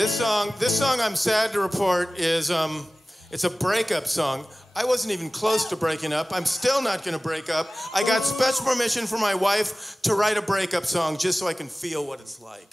This song, this song, I'm sad to report, is um, it's a breakup song. I wasn't even close to breaking up. I'm still not going to break up. I got special permission from my wife to write a breakup song just so I can feel what it's like.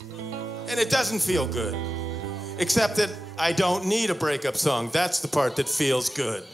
And it doesn't feel good. Except that I don't need a breakup song. That's the part that feels good.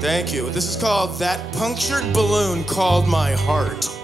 Thank you. This is called That Punctured Balloon Called My Heart.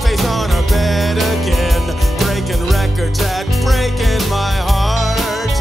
Pace on our bed again. Breaking records at breaking my heart.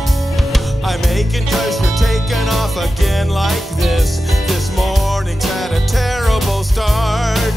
I'm aching cause you're taking off again like this. This morning's had a terrible start.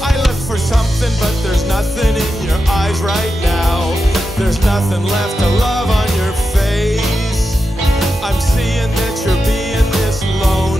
I look for something, but there's nothing in your eyes right now. There's nothing left to love on your face. I'm seeing that you're being this loneliness.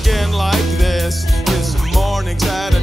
Again like this. This morning's had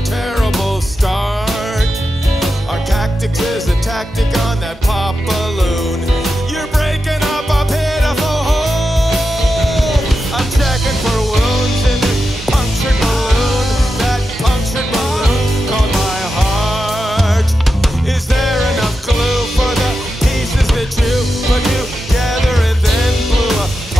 tactic on that pop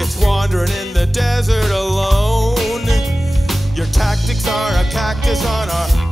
It's wandering in the desert alone. Your tactics are a cactus on our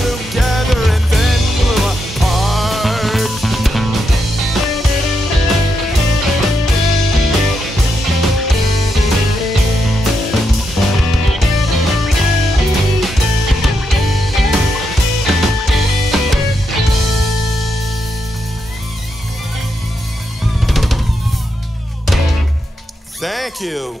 you.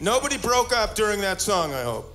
Nobody broke up during that song, I hope.